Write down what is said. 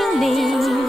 心里。